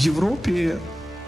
Європі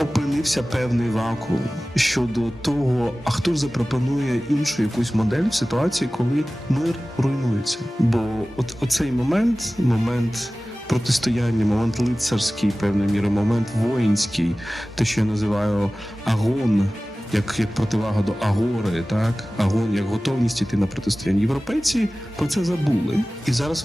опинився певний вакуум щодо того, а хто ж запропонує іншу якусь модель в ситуації, коли мир руйнується. Бо от оцей момент, момент. Протистояння, момент лицарський, певною мірою, момент воїнський, те, що я називаю агон, як, як противага до агори, так агон як готовність йти на протистояння. Європейці про це забули, і зараз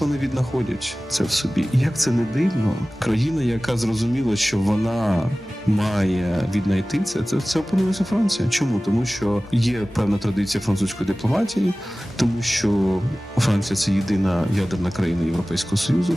вони віднаходять це в собі. І як це не дивно, країна, яка зрозуміла, що вона має віднайти це, це, це опинилася Франція. Чому? Тому що є певна традиція французької дипломатії, тому що Франція це єдина ядерна країна Європейського Союзу,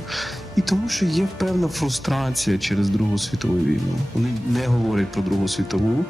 і тому, що є певна фрустрація через Другу світову війну. Вони не говорять про Другу світову,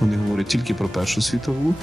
вони говорять тільки про Першу світову.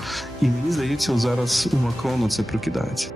І мені здається, зараз у Макрону це прокидається.